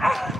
Ah!